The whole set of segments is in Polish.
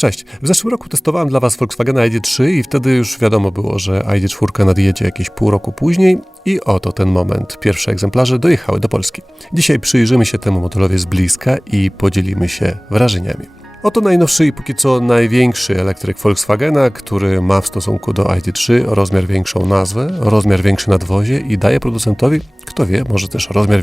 Cześć. W zeszłym roku testowałem dla Was Volkswagen ID3 i wtedy już wiadomo było, że ID4 nadjedzie jakieś pół roku później i oto ten moment. Pierwsze egzemplarze dojechały do Polski. Dzisiaj przyjrzymy się temu modelowi z bliska i podzielimy się wrażeniami. Oto najnowszy i póki co największy elektryk Volkswagena, który ma w stosunku do ID3 rozmiar większą nazwę, rozmiar większy nadwozie i daje producentowi, kto wie, może też rozmiar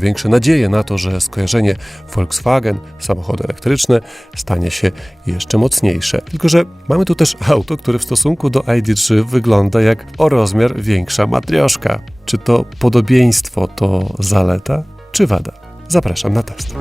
większy nadzieję na to, że skojarzenie Volkswagen, samochody elektryczne stanie się jeszcze mocniejsze. Tylko, że mamy tu też auto, które w stosunku do ID3 wygląda jak o rozmiar większa matrioszka. Czy to podobieństwo to zaleta, czy wada? Zapraszam na test.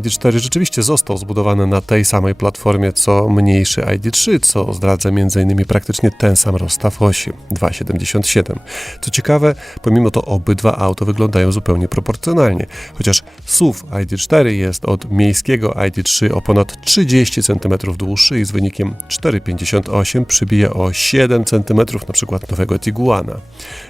ID4 rzeczywiście został zbudowany na tej samej platformie co mniejszy ID3, co zdradza m.in. praktycznie ten sam rozstaw osi 2,77. Co ciekawe, pomimo to obydwa auto wyglądają zupełnie proporcjonalnie, chociaż SUV ID4 jest od miejskiego ID3 o ponad 30 cm dłuższy i z wynikiem 4,58 przybija o 7 cm na przykład nowego Tiguana.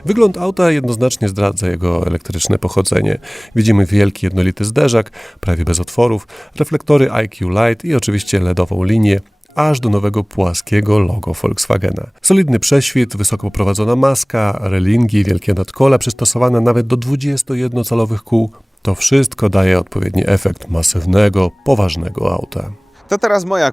Wygląd auta jednoznacznie zdradza jego elektryczne pochodzenie. Widzimy wielki jednolity zderzak, prawie bez otworów, reflektory IQ Light i oczywiście LEDową linię, aż do nowego płaskiego logo Volkswagena. Solidny prześwit, wysoko poprowadzona maska, relingi, wielkie nadkola przystosowane nawet do 21-calowych kół. To wszystko daje odpowiedni efekt masywnego, poważnego auta. To teraz moja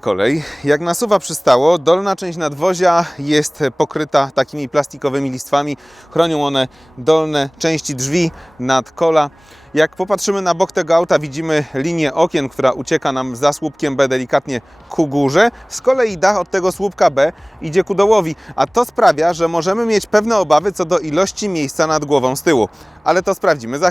kolej. Jak nasuwa przystało, dolna część nadwozia jest pokryta takimi plastikowymi listwami. Chronią one dolne części drzwi nad kola. Jak popatrzymy na bok tego auta, widzimy linię okien, która ucieka nam za słupkiem B delikatnie ku górze. Z kolei dach od tego słupka B idzie ku dołowi, a to sprawia, że możemy mieć pewne obawy co do ilości miejsca nad głową z tyłu. Ale to sprawdzimy za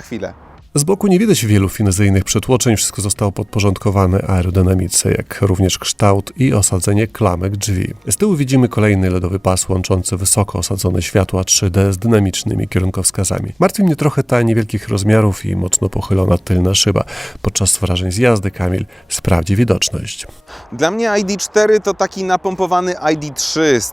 chwilę. Z boku nie widać wielu finezyjnych przetłoczeń, wszystko zostało podporządkowane aerodynamice, jak również kształt i osadzenie klamek drzwi. Z tyłu widzimy kolejny LEDowy pas łączący wysoko osadzone światła 3D z dynamicznymi kierunkowskazami. Martwi mnie trochę ta niewielkich rozmiarów i mocno pochylona tylna szyba. Podczas wrażeń z jazdy Kamil sprawdzi widoczność. Dla mnie ID4 to taki napompowany ID3 z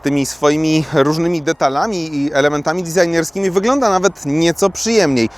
tymi swoimi różnymi detalami i elementami designerskimi. Wygląda nawet nieco przyjemniej.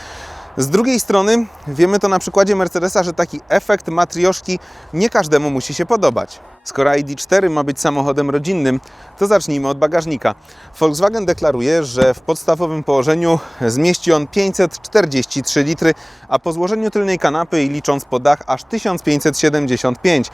Z drugiej strony wiemy to na przykładzie Mercedesa, że taki efekt matrioszki nie każdemu musi się podobać. Skoro ID4 ma być samochodem rodzinnym, to zacznijmy od bagażnika. Volkswagen deklaruje, że w podstawowym położeniu zmieści on 543 litry, a po złożeniu tylnej kanapy i licząc po dach aż 1575.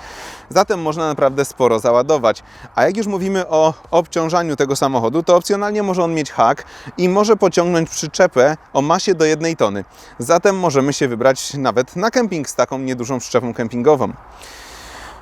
Zatem można naprawdę sporo załadować. A jak już mówimy o obciążaniu tego samochodu, to opcjonalnie może on mieć hak i może pociągnąć przyczepę o masie do 1 tony. Zatem możemy się wybrać nawet na kemping z taką niedużą przyczepą kempingową.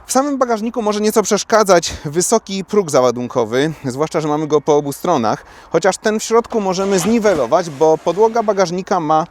W samym bagażniku może nieco przeszkadzać wysoki próg załadunkowy, zwłaszcza, że mamy go po obu stronach, chociaż ten w środku możemy zniwelować, bo podłoga bagażnika ma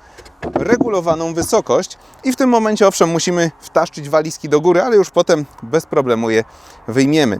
regulowaną wysokość i w tym momencie owszem musimy wtaszczyć walizki do góry, ale już potem bez problemu je wyjmiemy.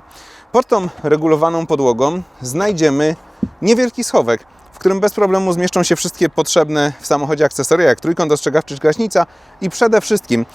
Pod tą regulowaną podłogą znajdziemy niewielki schowek, w którym bez problemu zmieszczą się wszystkie potrzebne w samochodzie akcesoria, jak trójkąt ostrzegawczy, gaśnica i przede wszystkim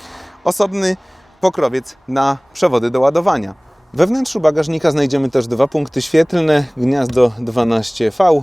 osobny pokrowiec na przewody do ładowania. We wnętrzu bagażnika znajdziemy też dwa punkty świetlne, gniazdo 12V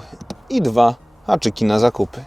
i dwa haczyki na zakupy.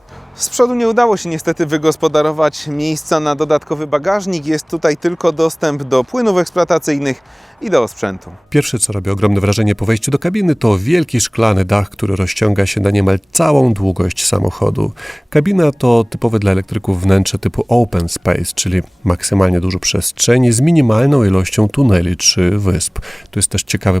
Z przodu nie udało się niestety wygospodarować miejsca na dodatkowy bagażnik. Jest tutaj tylko dostęp do płynów eksploatacyjnych i do sprzętu. Pierwsze, co robi ogromne wrażenie po wejściu do kabiny, to wielki szklany dach, który rozciąga się na niemal całą długość samochodu. Kabina to typowe dla elektryków wnętrze typu open space, czyli maksymalnie dużo przestrzeni z minimalną ilością tuneli czy wysp. Tu jest też ciekawy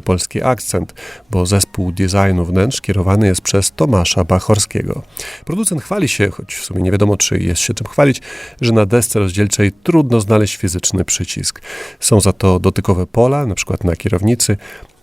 polski akcent, bo zespół designu wnętrz kierowany jest przez Tomasza Bachorskiego. Producent chwali się, choć w sumie nie wiadomo, czy jest się czym chwalić, że na desce rozdzielczej trudno znaleźć fizyczny przycisk. Są za to dotykowe pola, na przykład na kierownicy,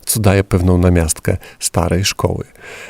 co daje pewną namiastkę starej szkoły.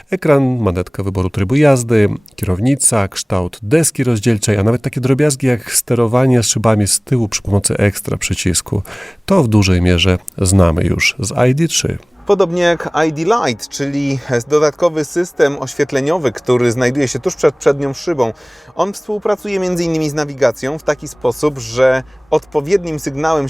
Ekran, manetka wyboru trybu jazdy, kierownica, kształt deski rozdzielczej, a nawet takie drobiazgi jak sterowanie szybami z tyłu przy pomocy ekstra przycisku, to w dużej mierze znamy już z ID3. Podobnie jak ID Light, czyli dodatkowy system oświetleniowy, który znajduje się tuż przed przednią szybą. On współpracuje m.in. z nawigacją w taki sposób, że odpowiednim sygnałem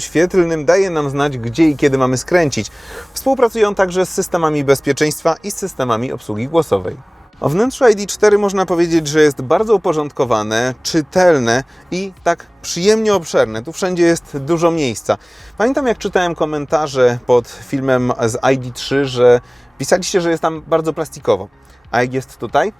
świetlnym daje nam znać, gdzie i kiedy mamy skręcić. Współpracuje on także z systemami bezpieczeństwa i z systemami obsługi głosowej. O wnętrzu ID4 można powiedzieć, że jest bardzo uporządkowane, czytelne i tak przyjemnie obszerne. Tu wszędzie jest dużo miejsca. Pamiętam, jak czytałem komentarze pod filmem z ID3, że pisaliście, że jest tam bardzo plastikowo. A jak jest tutaj?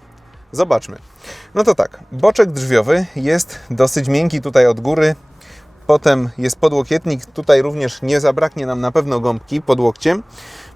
Zobaczmy. No to tak, boczek drzwiowy jest dosyć miękki tutaj od góry. Potem jest podłokietnik, tutaj również nie zabraknie nam na pewno gąbki pod łokciem.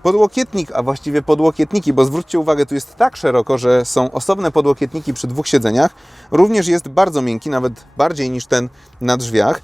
Podłokietnik, a właściwie podłokietniki, bo zwróćcie uwagę, tu jest tak szeroko, że są osobne podłokietniki przy dwóch siedzeniach. Również jest bardzo miękki, nawet bardziej niż ten na drzwiach.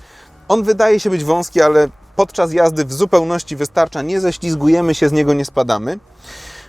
On wydaje się być wąski, ale podczas jazdy w zupełności wystarcza. Nie ześlizgujemy się z niego, nie spadamy.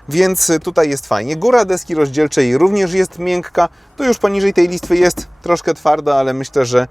Więc tutaj jest fajnie. Góra deski rozdzielczej również jest miękka. Tu już poniżej tej listwy jest troszkę twarda, ale myślę, że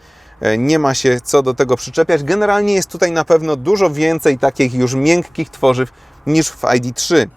nie ma się co do tego przyczepiać. Generalnie jest tutaj na pewno dużo więcej takich już miękkich tworzyw niż w ID3.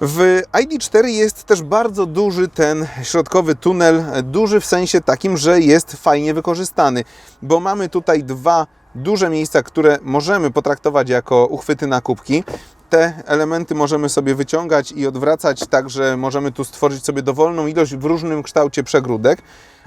W ID4 jest też bardzo duży ten środkowy tunel, duży w sensie takim, że jest fajnie wykorzystany, bo mamy tutaj dwa duże miejsca, które możemy potraktować jako uchwyty na kubki. Te elementy możemy sobie wyciągać i odwracać, tak że możemy tu stworzyć sobie dowolną ilość w różnym kształcie przegródek,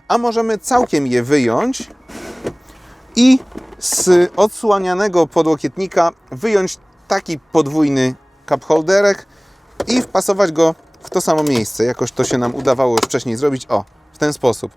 a możemy całkiem je wyjąć i z odsłanianego podłokietnika wyjąć taki podwójny cup holderek i wpasować go w to samo miejsce. Jakoś to się nam udawało już wcześniej zrobić. O, w ten sposób.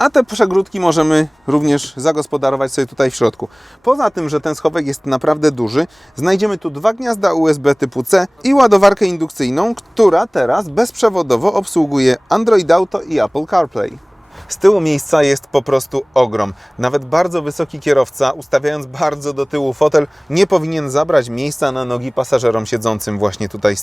A te przegródki możemy również zagospodarować sobie tutaj w środku. Poza tym, że ten schowek jest naprawdę duży, znajdziemy tu dwa gniazda USB typu C i ładowarkę indukcyjną, która teraz bezprzewodowo obsługuje Android Auto i Apple CarPlay. Z tyłu miejsca jest po prostu ogrom. Nawet bardzo wysoki kierowca, ustawiając bardzo do tyłu fotel, nie powinien zabrać miejsca na nogi pasażerom siedzącym właśnie tutaj z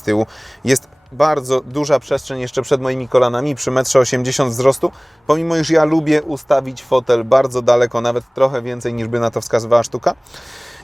tyłu. Jest bardzo duża przestrzeń jeszcze przed moimi kolanami przy 1,80 m wzrostu, pomimo iż ja lubię ustawić fotel bardzo daleko, nawet trochę więcej niż by na to wskazywała sztuka.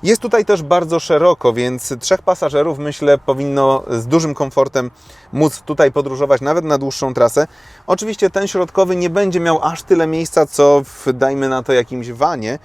Jest tutaj też bardzo szeroko, więc trzech pasażerów myślę powinno z dużym komfortem móc tutaj podróżować nawet na dłuższą trasę. Oczywiście ten środkowy nie będzie miał aż tyle miejsca, co w, dajmy na to jakimś wanie,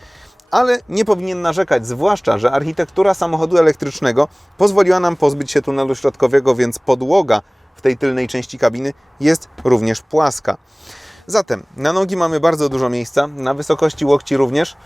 ale nie powinien narzekać, zwłaszcza, że architektura samochodu elektrycznego pozwoliła nam pozbyć się tunelu środkowego, więc podłoga w tej tylnej części kabiny jest również płaska. Zatem na nogi mamy bardzo dużo miejsca, na wysokości łokci również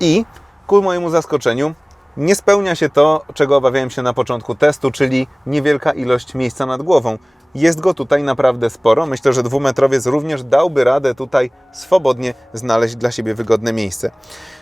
i ku mojemu zaskoczeniu nie spełnia się to, czego obawiałem się na początku testu, czyli niewielka ilość miejsca nad głową. Jest go tutaj naprawdę sporo. Myślę, że dwumetrowiec również dałby radę tutaj swobodnie znaleźć dla siebie wygodne miejsce.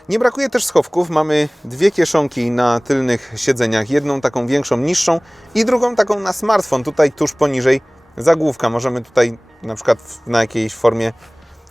Nie brakuje też schowków. Mamy dwie kieszonki na tylnych siedzeniach. Jedną taką większą, niższą i drugą taką na smartfon, tutaj tuż poniżej zagłówka. Możemy tutaj na przykład na jakiejś formie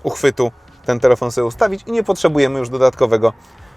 uchwytu ten telefon sobie ustawić i nie potrzebujemy już dodatkowego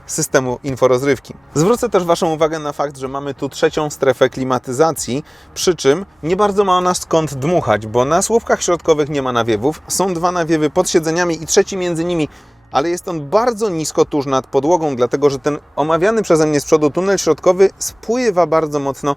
systemu inforozrywki. Zwrócę też Waszą uwagę na fakt, że mamy tu trzecią strefę klimatyzacji, przy czym nie bardzo ma ona skąd dmuchać, bo na słupkach środkowych nie ma nawiewów, są dwa nawiewy pod siedzeniami i trzeci między nimi, ale jest on bardzo nisko tuż nad podłogą, dlatego że ten omawiany przeze mnie z przodu tunel środkowy spływa bardzo mocno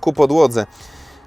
ku podłodze.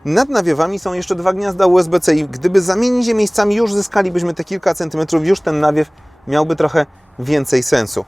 Nad nawiewami są jeszcze dwa gniazda USB-C i gdyby zamienić je miejscami, już zyskalibyśmy te kilka centymetrów, już ten nawiew miałby trochę więcej sensu.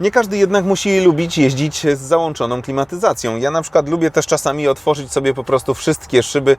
Nie każdy jednak musi lubić jeździć z załączoną klimatyzacją. Ja na przykład lubię też czasami otworzyć sobie po prostu wszystkie szyby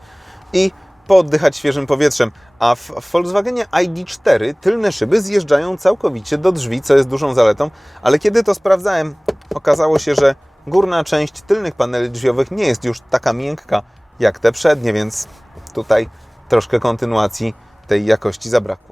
i pooddychać świeżym powietrzem. A w Volkswagenie ID4 tylne szyby zjeżdżają całkowicie do drzwi, co jest dużą zaletą, ale kiedy to sprawdzałem, okazało się, że górna część tylnych paneli drzwiowych nie jest już taka miękka jak te przednie, więc tutaj troszkę kontynuacji tej jakości zabrakło.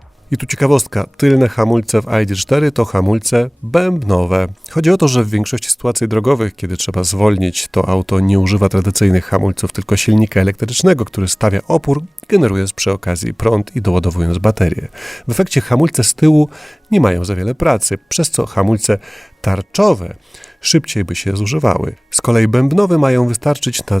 I tu ciekawostka, tylne hamulce w ID4 to hamulce bębnowe. Chodzi o to, że w większości sytuacji drogowych, kiedy trzeba zwolnić, to auto nie używa tradycyjnych hamulców, tylko silnika elektrycznego, który stawia opór, generując przy okazji prąd i doładowując baterię. W efekcie hamulce z tyłu nie mają za wiele pracy, przez co hamulce tarczowe szybciej by się zużywały. Z kolei bębnowe mają wystarczyć na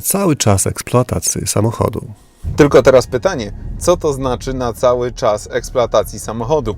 cały czas eksploatacji samochodu. Tylko teraz pytanie, co to znaczy na cały czas eksploatacji samochodu?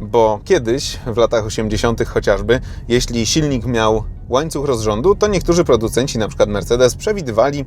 bo kiedyś, w latach 80. chociażby, jeśli silnik miał łańcuch rozrządu, to niektórzy producenci, np. Mercedes, przewidywali,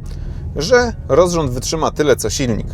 że rozrząd wytrzyma tyle co silnik,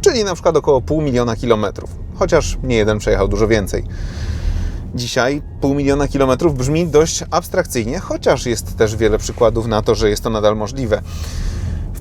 czyli przykład około pół miliona kilometrów, chociaż nie jeden przejechał dużo więcej. Dzisiaj pół miliona kilometrów brzmi dość abstrakcyjnie, chociaż jest też wiele przykładów na to, że jest to nadal możliwe.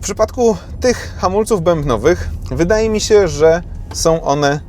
Przypadku tych hamulców bębnowych wydaje mi się, że są one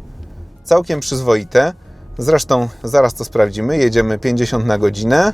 całkiem przyzwoite. Zresztą zaraz to sprawdzimy. Jedziemy 50 na godzinę.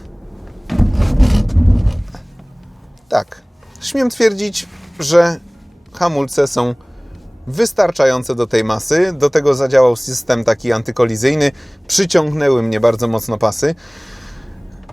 Tak. Śmiem twierdzić, że hamulce są wystarczające do tej masy. Do tego zadziałał system taki antykolizyjny. Przyciągnęły mnie bardzo mocno pasy.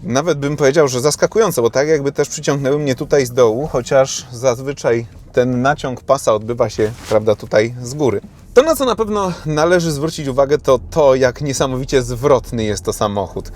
Nawet bym powiedział, że zaskakujące, bo tak jakby też przyciągnęły mnie tutaj z dołu, chociaż zazwyczaj ten naciąg pasa odbywa się, prawda, tutaj z góry. To, na co na pewno należy zwrócić uwagę, to to, jak niesamowicie zwrotny jest to samochód.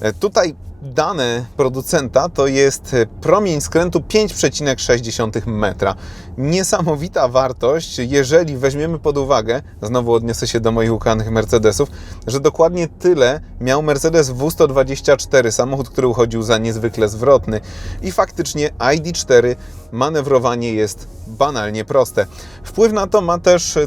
E, Tutaj dane producenta to jest e, promień skrętu 5,6 metra. Niesamowita wartość, jeżeli weźmiemy pod uwagę, znowu odniosę się do moich ukanych Mercedesów, że dokładnie tyle miał Mercedes W124, samochód, który uchodził za niezwykle zwrotny. I faktycznie ID4 manewrowanie jest banalnie proste. Wpływ na to ma też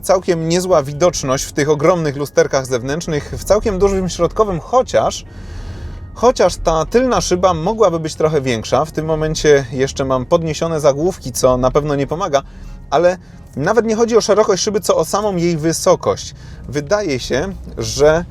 całkiem niezła widoczność w tych ogromnych lusterkach zewnętrznych, w całkiem dużym środkowym, chociaż Chociaż ta tylna szyba mogłaby być trochę większa, w tym momencie jeszcze mam podniesione zagłówki, co na pewno nie pomaga, ale nawet nie chodzi o szerokość szyby, co o samą jej wysokość. Wydaje się, że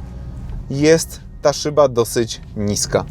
jest ta szyba dosyć niska.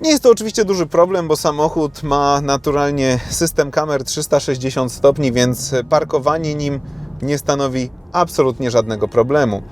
Nie jest to oczywiście duży problem, bo samochód ma naturalnie system kamer 360 stopni, więc parkowanie nim nie stanowi absolutnie żadnego problemu.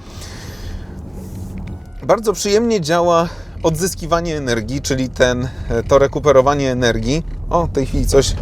Bardzo przyjemnie działa odzyskiwanie energii, czyli ten, to rekuperowanie energii. O, w tej chwili coś,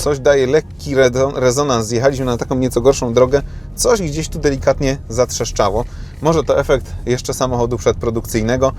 coś daje lekki rezonans. Zjechaliśmy na taką nieco gorszą drogę. Coś gdzieś tu delikatnie zatrzeszczało. Może to efekt jeszcze samochodu przedprodukcyjnego.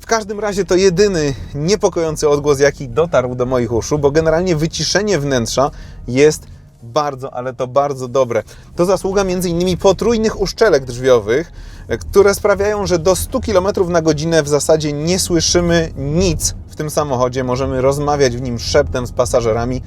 W każdym razie to jedyny niepokojący odgłos, jaki dotarł do moich uszu, bo generalnie wyciszenie wnętrza jest bardzo, ale to bardzo dobre. To zasługa m.in. potrójnych uszczelek drzwiowych, e, które sprawiają, że do 100 km na godzinę w zasadzie nie słyszymy nic w tym samochodzie. Możemy rozmawiać w nim szeptem z pasażerami.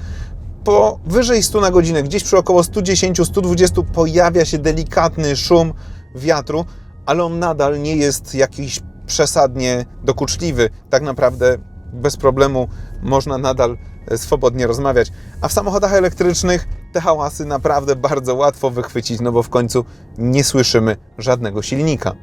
Po wyżej 100 na godzinę, gdzieś przy około 110-120 pojawia się delikatny szum wiatru, ale on nadal nie jest jakiś przesadnie dokuczliwy. Tak naprawdę bez problemu można nadal swobodnie rozmawiać. A w samochodach elektrycznych te hałasy naprawdę bardzo łatwo wychwycić, no bo w końcu nie słyszymy żadnego silnika.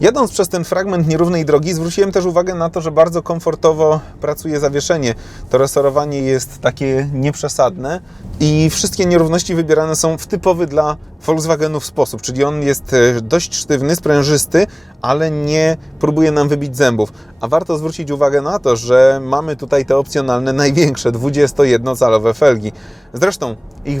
Jadąc przez ten fragment nierównej drogi, zwróciłem też uwagę na to, że bardzo komfortowo pracuje zawieszenie. To resorowanie jest takie nieprzesadne i wszystkie nierówności wybierane są w typowy dla Volkswagenów sposób, czyli on jest e, dość sztywny, sprężysty, ale nie próbuje nam wybić zębów. A warto zwrócić uwagę na to, że mamy tutaj te opcjonalne, największe 21-calowe felgi. Zresztą ich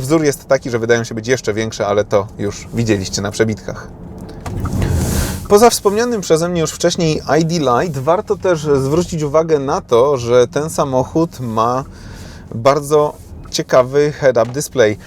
wzór jest taki, że wydają się być jeszcze większe, ale to już widzieliście na przebitkach. Poza wspomnianym przeze mnie już wcześniej ID Light, warto też zwrócić uwagę na to, że ten samochód ma bardzo ciekawy head-up display.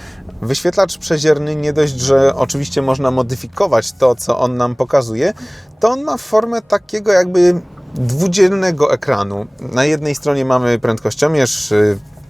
Wyświetlacz przezierny nie dość, że oczywiście można modyfikować to, co on nam pokazuje, to on ma formę takiego jakby dwudzielnego ekranu. Na jednej stronie mamy prędkościomierz,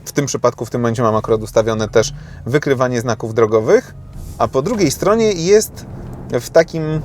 w tym przypadku, w tym momencie mam akurat ustawione też wykrywanie znaków drogowych, a po drugiej stronie jest w takim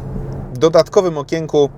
dodatkowym okienku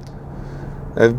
e,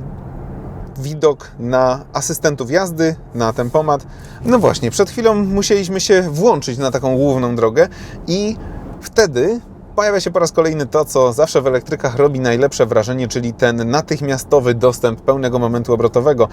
widok na asystentów jazdy, na tempomat. No właśnie, przed chwilą musieliśmy się włączyć na taką główną drogę i wtedy pojawia się po raz kolejny to, co zawsze w elektrykach robi najlepsze wrażenie, czyli ten natychmiastowy dostęp pełnego momentu obrotowego.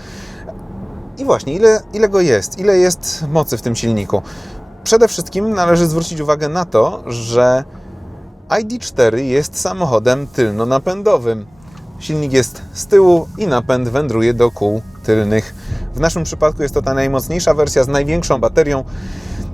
I właśnie, ile, ile go jest? Ile jest mocy w tym silniku? Przede wszystkim należy zwrócić uwagę na to, że ID4 jest samochodem tylno-napędowym. Silnik jest z tyłu i napęd wędruje do kół tylnych. W naszym przypadku jest to ta najmocniejsza wersja z największą baterią,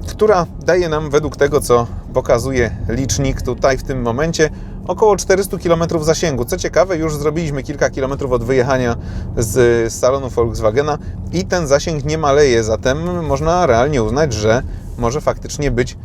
która daje nam według tego, co pokazuje licznik tutaj w tym momencie, około 400 km zasięgu. Co ciekawe, już zrobiliśmy kilka kilometrów od wyjechania z salonu Volkswagena i ten zasięg nie maleje, zatem można realnie uznać, że może faktycznie być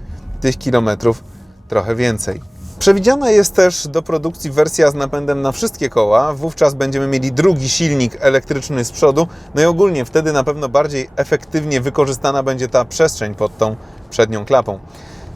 tych kilometrów trochę więcej. Przewidziana jest też do produkcji wersja z napędem na wszystkie koła. Wówczas będziemy mieli drugi silnik elektryczny z przodu. No i ogólnie wtedy na pewno bardziej efektywnie wykorzystana będzie ta przestrzeń pod tą przednią klapą.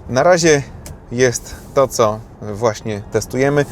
Na razie jest to, co właśnie testujemy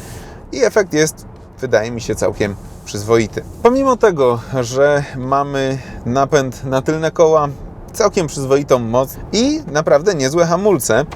i efekt jest, wydaje mi się, całkiem przyzwoity. Pomimo tego, że mamy napęd na tylne koła, całkiem przyzwoitą moc i naprawdę niezłe hamulce,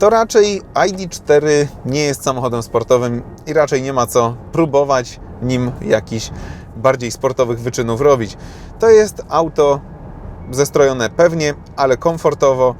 to raczej ID4 nie jest samochodem sportowym i raczej nie ma co próbować nim jakichś bardziej sportowych wyczynów robić. To jest auto zestrojone pewnie, ale komfortowo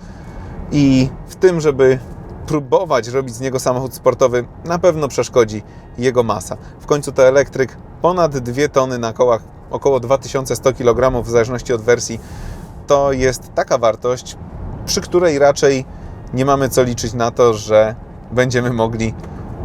i w tym, żeby próbować robić z niego samochód sportowy, na pewno przeszkodzi jego masa. W końcu to elektryk ponad 2 tony na kołach, około 2100 kg w zależności od wersji. To jest taka wartość, przy której raczej nie mamy co liczyć na to, że będziemy mogli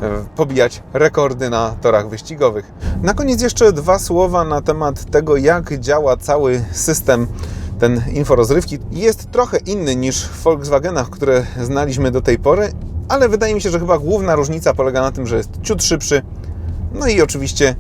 e, pobijać rekordy na torach wyścigowych. Na koniec jeszcze dwa słowa na temat tego, jak działa cały system ten inforozrywki. Jest trochę inny niż w Volkswagenach, które znaliśmy do tej pory, ale wydaje mi się, że chyba główna różnica polega na tym, że jest ciut szybszy, no i oczywiście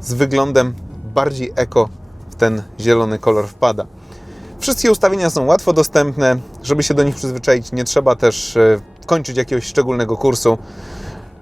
z wyglądem bardziej eko w ten zielony kolor wpada. Wszystkie ustawienia są łatwo dostępne. Żeby się do nich przyzwyczaić, nie trzeba też e, kończyć jakiegoś szczególnego kursu.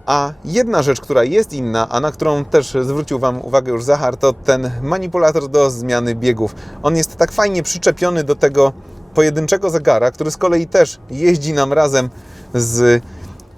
A jedna rzecz, która jest inna, a na którą też zwrócił Wam uwagę już Zachar, to ten manipulator do zmiany biegów. On jest tak fajnie przyczepiony do tego pojedynczego zegara, który z kolei też jeździ nam razem z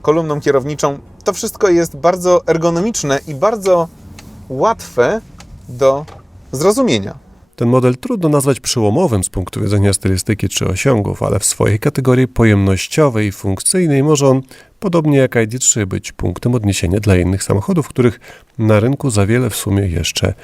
kolumną kierowniczą. To wszystko jest bardzo ergonomiczne i bardzo łatwe do zrozumienia. Ten model trudno nazwać przełomowym z punktu widzenia stylistyki czy osiągów, ale w swojej kategorii pojemnościowej i funkcyjnej może on, podobnie jak ID3, być punktem odniesienia dla innych samochodów, których na rynku za wiele w sumie jeszcze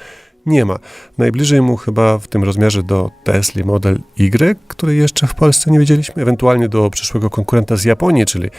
nie ma. Najbliżej mu chyba w tym rozmiarze do Tesla Model Y, który jeszcze w Polsce nie widzieliśmy, ewentualnie do przyszłego konkurenta z Japonii, czyli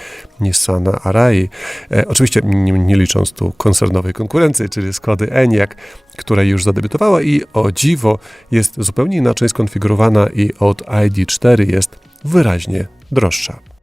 Nissana Arai. E, oczywiście nie, nie licząc tu koncernowej konkurencji, czyli Skody Enyaq, która już zadebiutowała i o dziwo jest zupełnie inaczej skonfigurowana i od ID4 jest wyraźnie droższa.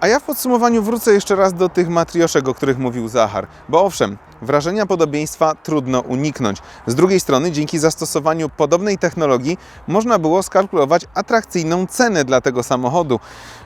A ja w podsumowaniu wrócę jeszcze raz do tych matrioszek, o których mówił Zachar. Bo owszem, wrażenia podobieństwa trudno uniknąć. Z drugiej strony, dzięki zastosowaniu podobnej technologii, można było skalkulować atrakcyjną cenę dla tego samochodu.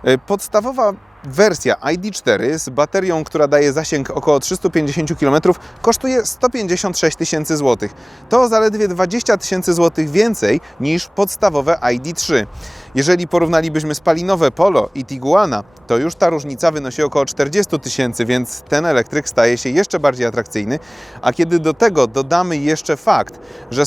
Y, Podstawowa wersja ID4 z baterią, która daje zasięg około 350 km, kosztuje 156 tysięcy złotych. To zaledwie 20 tysięcy złotych więcej niż podstawowe ID3. Jeżeli porównalibyśmy spalinowe Polo i Tiguana, to już ta różnica wynosi około 40 tysięcy, więc ten elektryk staje się jeszcze bardziej atrakcyjny. A kiedy do tego dodamy jeszcze fakt, że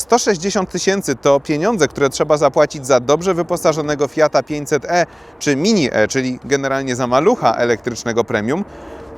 160 tysięcy to pieniądze, które trzeba zapłacić za dobrze wyposażonego Fiata 500e czy Mini E, czyli generalnie za malucha elektrycznego premium,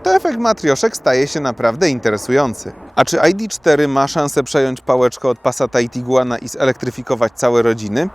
to efekt matrioszek staje się naprawdę interesujący. A czy ID4 ma szansę przejąć pałeczkę od Passata i Tiguana i zelektryfikować całe rodziny?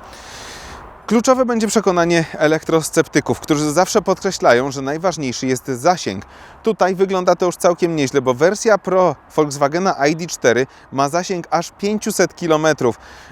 Kluczowe będzie przekonanie elektrosceptyków, którzy zawsze podkreślają, że najważniejszy jest zasięg. Tutaj wygląda to już całkiem nieźle, bo wersja Pro Volkswagena ID4 ma zasięg aż 500 km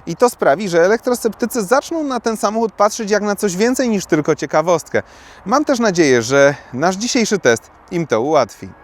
i to sprawi, że elektrosceptycy zaczną na ten samochód patrzeć jak na coś więcej niż tylko ciekawostkę. Mam też nadzieję, że nasz dzisiejszy test im to ułatwi.